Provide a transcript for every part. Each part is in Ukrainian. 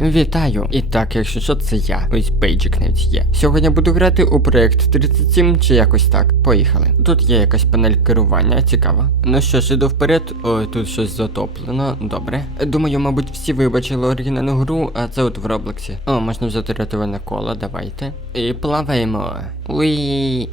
Вітаю! І так, якщо що, це я. Ось бейджик навіть є. Сьогодні буду грати у проект 37 чи якось так. Поїхали. Тут є якась панель керування, цікаво. Ну що ж, іду вперед. Ой, тут щось затоплено. Добре. Думаю, мабуть, всі вибачили оригінальну гру, а це от в Роблоксі. О, можна взяти рятувальне коло, давайте. І плаваємо. Уї.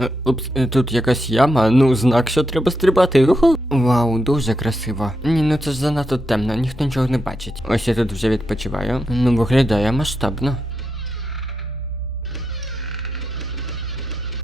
Е, Упс, е, тут якась яма, ну знак, що треба стрибати. Уху. Вау, дуже красиво. Ні, ну це ж занадто темно, ніхто нічого не бачить. Ось я тут вже відпочиваю. Ну, виглядає масштабно.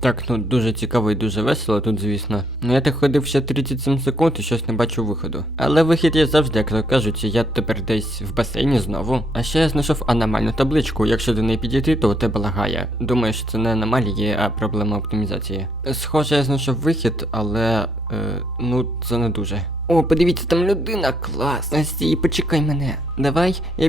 Так, ну дуже цікаво і дуже весело тут, звісно. Ну я так ходив ще 37 секунд і щось не бачу виходу. Але вихід є завжди, як то кажуть, я тепер десь в басейні знову. А ще я знайшов аномальну табличку. Якщо до неї підійти, то у тебе лагає. Думаю, що це не аномалії, а проблема оптимізації. Схоже, я знайшов вихід, але е, ну це не дуже. О, подивіться, там людина, клас. Стій, почекай мене. Давай, я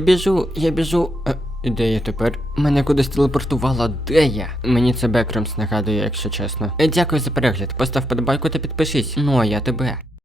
біжу, я біжу. І де я тепер? Мене кудись телепортувало, де я? Мені це Бекромс нагадує, якщо чесно. Е, Дякую за перегляд. Постав подобайку та підпишись. Ну а я тебе.